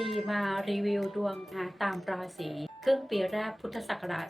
ดีมารีวิวดวงนะตามราศีครึ่งปีแรกพุทธศักราช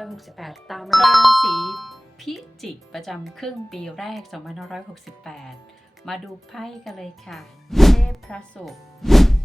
2568 ตามราศีพิจิกประจำครึ่งปีแรก 2568 มาดูไพ่กันเลยค่ะ เทพพระศุกร์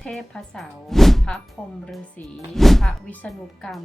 เทพพระเสาร์พระพรมฤาษีพระวิษณุกรรม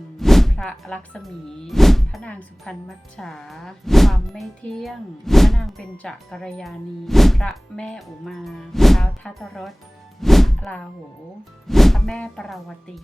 พระลักษมี พระนางสุพรรณมัจฉา ความไม่เที่ยง พระนางเป็นจักรยานี พระแม่อุมาท้าวทัตรส ราหูพระแม่ปราวตี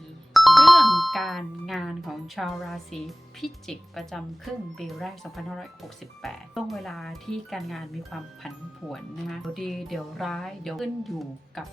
เรื่องการงานของชาวราศีพิจิกประจำครึ่งปีแรก 2568 ช่วงเวลาที่การงานมีความผันผวนนะคะเดี๋ยวดีเดี๋ยวร้ายเดี๋ยวขึ้นอยู่กับ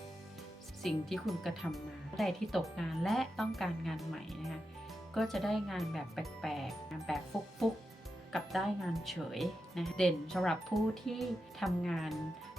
สิ่งที่คุณกระทำมาใดที่ตกงานและต้องการงานใหม่นะคะก็จะได้งานแบบแปลกๆงานแบบฟุกๆกับได้งานเฉยนะเด่นสำหรับผู้ที่ทำงาน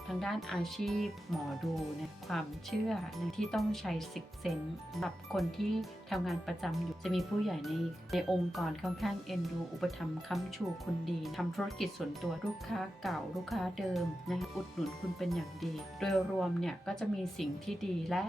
ทางด้านอาชีพหมอดูนะความเชื่อนะที่ต้องใช้สิกเซนสำหรับคนที่ทำงานประจำอยู่จะมีผู้ใหญ่ในในองค์กรค่อนข้างเอ็นดู อุปถัมภ์ค้ำชูคุณดีทำธุรกิจส่วนตัวลูกค้าเก่าลูกค้าเดิมนะอุดหนุนคุณเป็นอย่างดี โดยรวมเนี่ยก็จะมีสิ่งที่ดีและ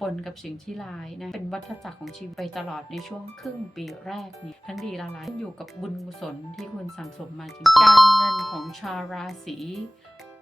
ปนกับสิ่งที่ร้ายนะเป็นวัฏจักรของชีวิตไปตลอดในช่วงครึ่งปีแรกนี้ทั้งดีและร้ายอยู่กับบุญกุศลที่คุณสั่งสมมาจริงการเงินของชาวราศี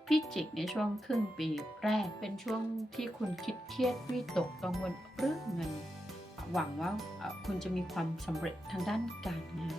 พิจิกในช่วงครึ่งปีแรกเป็นช่วงที่คุณคิดเครียดวิตกกังวลเรื่องเงิน หวังว่าคุณจะมีความสำเร็จทางด้านการงาน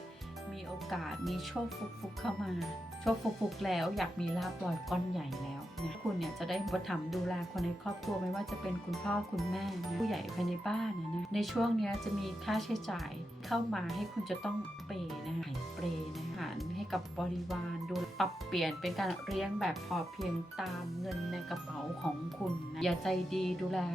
มีโอกาสมีโชคฟุกๆเข้ามา โชคฟุกๆแล้วอยากมีลาบลอยก้อนใหญ่แล้วนะคุณเนี่ยจะได้อุปถัมดูแลคนในครอบครัวไม่ว่าจะเป็นคุณพ่อคุณแม่นะผู้ใหญ่ภายในบ้านนะในช่วงนี้จะมีค่าใช้จ่ายเข้ามาให้คุณจะต้องเปย์นะคะเปย์นะหารให้กับบริวารดู ปรับเปลี่ยนเป็นการเลี้ยงแบบพอเพียงตามเงินในกระเป๋าของคุณนะอย่าใจดีดูแล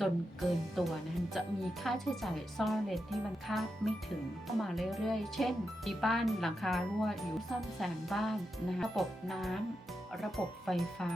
จนเกินตัวนะจะมีค่าใช้จ่ายซ่อนเร้นที่มันคาดไม่ถึงเข้ามาเรื่อยๆ เช่นมีบ้านหลังคารั่วอยู่ซ่อมแซมบ้านนะคะระบบน้ำระบบไฟฟ้า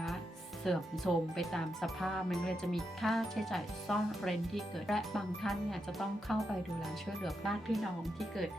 เสื่อมโทรมไปตามสภาพมันเลยจะมีค่าใช้จ่ายซ่อนเร้นที่เกิดและบางท่านเนี่ยจะต้องเข้าไปดูแลช่วยเหลือญาติพี่น้องที่เกิด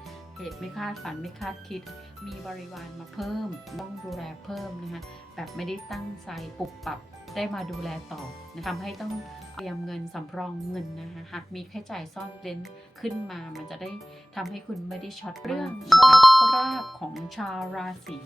เหตุไม่คาดฝันไม่คาดคิด มีบริวารมาเพิ่ม ต้องดูแลเพิ่มนะคะแบบไม่ได้ตั้งใจปรับปรับ ได้มาดูแลต่อนะทำให้ต้องเตรียมเงินสำรองเงินนะคะหากมีค่าใช้จ่ายซ่อนเร้นขึ้นมา มันจะได้ทำให้คุณไม่ได้ช็อตเรื่องโชคลาภของชาวราศี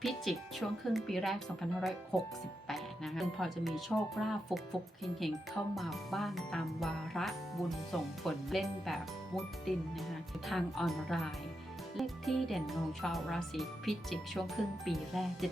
พิจิกช่วงครึ่งปีแรก 2568 นะคะพอจะมีโชคลาภฟุกฟุกๆเฮงๆ เข้ามาบ้างตามวาระบุญส่งผลเล่นแบบมุดดินนะคะทางออนไลน์ เลขที่เด่นของชาวราศีพิจิกช่วงครึ่งปีแรก 77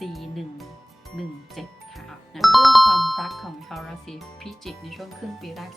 41 17 ค่ะนะเรื่องความรักของชาวราศีพิจิกในช่วงครึ่งปีแรก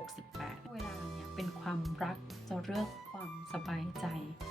2568 เวลาเนี่ยเป็นความรักจะเลือกความสบายใจ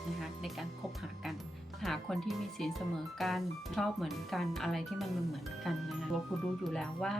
นะคะในการคบหากันหาคนที่มีศีลเสมอกันชอบเหมือนกันอะไรที่มันเหมือนกันนะคะตัวคุณรู้อยู่แล้วว่า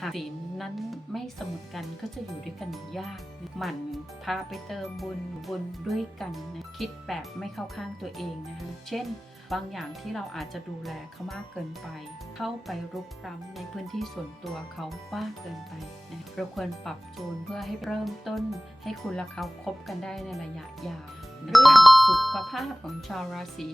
หากศีลนั้นไม่สมดกันก็จะอยู่ด้วยกันยากหมั่นพาไปเติมบุญบุญด้วยกันนะคิดแบบไม่เข้าข้างตัวเองนะคะเช่น บางอย่างที่เราอาจจะดูแลเขามากเกินไป เข้าไปรุกร้ำในพื้นที่ส่วนตัวเขามากเกินไปนะเราควรปรับจูนเพื่อให้เริ่มต้น ให้คุณและเขาคบกันได้ในระยะยาวเรื่องสุขภาพของชาวราศี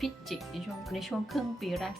พิจิกในช่วงในช่วงครึ่งปีแรก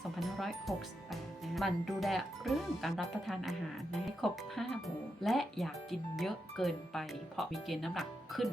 2568นะมันดูแลเรื่องการรับประทานอาหารนะให้ครบ5หมู่และอยากกินเยอะเกินไป เพราะมีเกณฑ์น้ำหนักขึ้น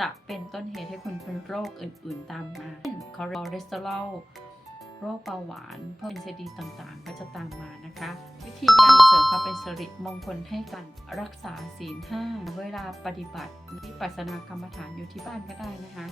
จะเป็นต้นเหตุให้คุณเป็นโรคอื่นๆตามมาเช่นคอเลสเตอรอลโรคเบาหวานเพิ่มอินซูลินต่างๆ ก็จะตามมานะคะ วิธีการเสริมความเป็นสิริมงคลให้กันรักษาศีลห้าเวลาปฏิบัติที่ปัสนากรรมฐานอยู่ที่บ้านก็ได้นะคะ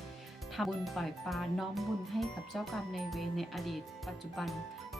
ทำบุญปล่อยปลาน้อมบุญให้กับเจ้ากรรมในายเวรในอดีต ปัจจุบัน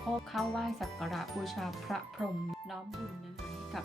พบเข้าไหว้สักการะบูชาพระพรหมน้อมบุญนะคะให้กับ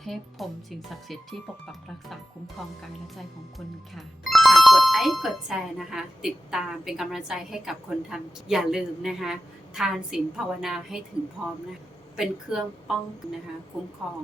เทพพรหมสิ่งศักดิ์สิทธิ์ที่ปกปักรักษาคุ้มครองกายและใจของคุณค่ะกกดไลค์กดแชร์นะคะ ติดตามเป็นกำลังใจให้กับคนทำอย่าลืมนะคะ ทานศีลภาวนาให้ถึงพร้อมนะ เป็นเครื่องป้องนะคะ คุ้มครอง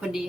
คนดี